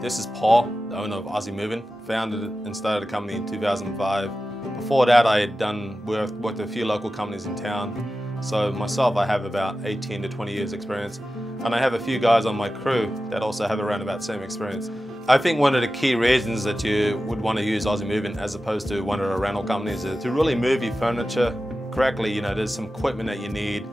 This is Paul, the owner of Aussie Moving. Founded and started a company in 2005. Before that, I had done worked, at a few local companies in town. So myself, I have about 18 to 20 years experience. And I have a few guys on my crew that also have around about the same experience. I think one of the key reasons that you would want to use Aussie Moving as opposed to one of the rental companies is to really move your furniture correctly. You know, there's some equipment that you need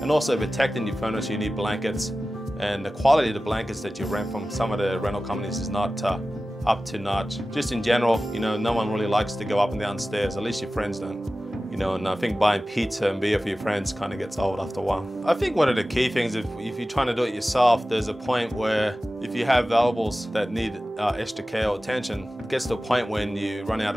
and also protecting your furniture, you need blankets and the quality of the blankets that you rent from some of the rental companies is not uh, up to notch. Just in general, you know, no one really likes to go up and down stairs, at least your friends don't. You know, and I think buying pizza and beer for your friends kind of gets old after a while. I think one of the key things, if, if you're trying to do it yourself, there's a point where if you have valuables that need uh, extra care or attention, it gets to a point when you run out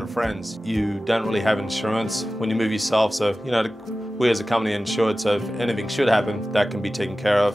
of friends. You don't really have insurance when you move yourself, so, you know, we as a company insured, so if anything should happen, that can be taken care of.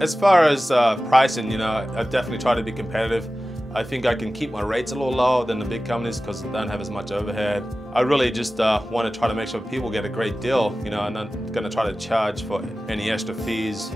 As far as uh, pricing, you know, I definitely try to be competitive. I think I can keep my rates a little lower than the big companies because they don't have as much overhead. I really just uh, want to try to make sure people get a great deal. You know, I'm not going to try to charge for any extra fees,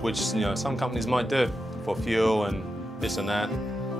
which you know some companies might do for fuel and this and that.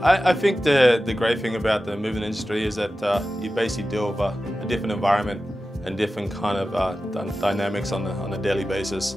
I, I think the the great thing about the moving industry is that uh, you basically deal with a, a, different environment and different kind of uh, dynamics on, the, on a daily basis.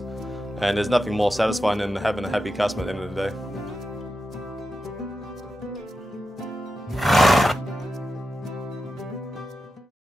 And there's nothing more satisfying than having a happy customer at the end of the day.